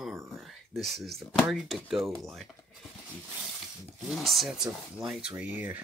Alright, this is the party to go light. Three sets of lights right here.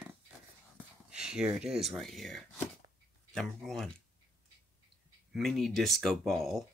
Here it is right here. Number one, mini disco ball.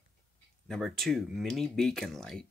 Number two, mini beacon light.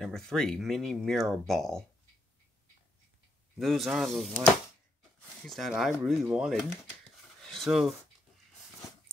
Number three, mini mirror ball. Those are the lights that I really wanted. So,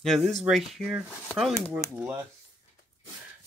yeah, this right here probably worth less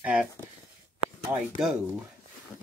at I go,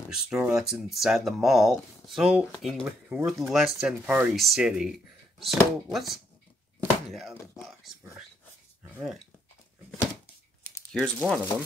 the store that's inside the mall. So, anyway, worth less than Party City. So, let's get out of the box first. Alright. Here's one of them.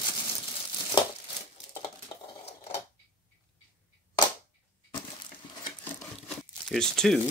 Here's two.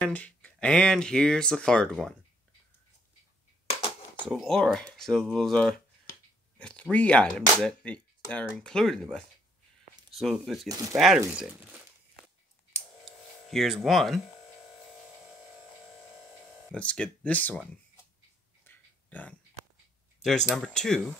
And and here's the third one. So alright, so those are three items that that are included with. So let's get the batteries in. Here's one. Let's get this one done. There's number two.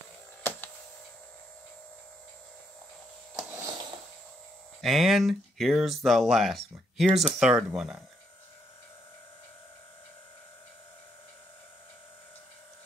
And here's the last one. Here's the third one.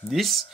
This.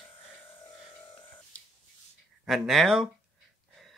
And now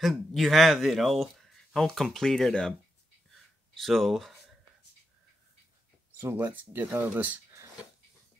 you have it all all completed up. So so let's get all this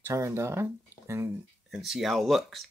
turned on and and see how it looks.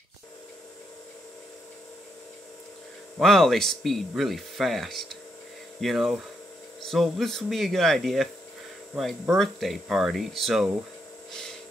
Wow, they speed really fast. You know. So this would be a good idea for my birthday party, so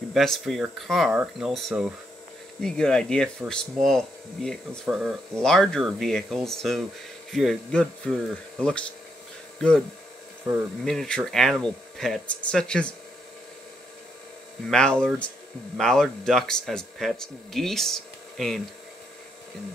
best for your car and also be a good idea for small vehicles, for larger vehicles. So if you're good for, it looks good for miniature animal pets, such as mallards, mallard ducks as pets, geese, and and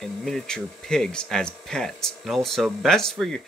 and miniature pigs as pets, and also best for your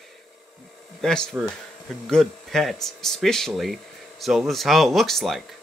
best for good pets, especially. So this is how it looks like.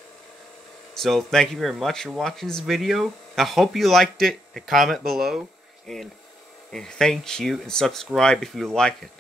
So thank you very much for watching this video. I hope you liked it. And comment below. And, and thank you. And subscribe if you like it.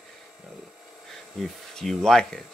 If you like it.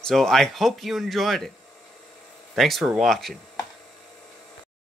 So I hope you enjoyed it. Thanks for watching.